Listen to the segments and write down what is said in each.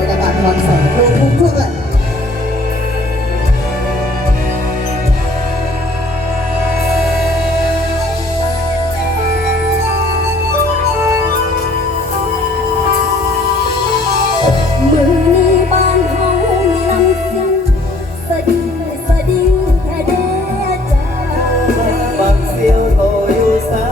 บรรยากาศคอนเสิร์ต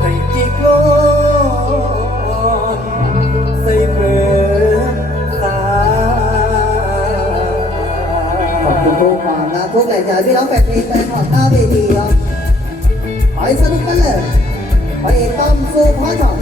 ให้จิกโลนใส่เมือสาขอบคุณทุกความนะทุกแหล่งใจพี่น้องแฟนเพลงแฟนคลับหน้าเวทีครับไปสนุกกันเลยไปเอกตั้มสู้พ่อช็อต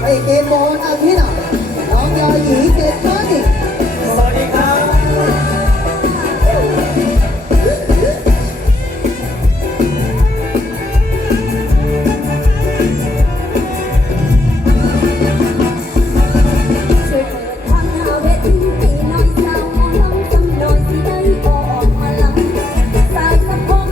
ไปเกมบอลอาทิตย์หนักน้องยาหยีเจ็ดก้อนอีก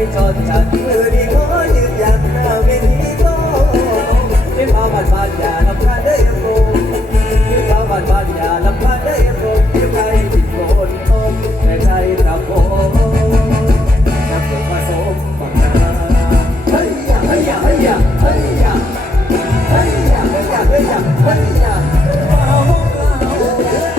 ใจจอดจัดมือดี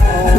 Oh.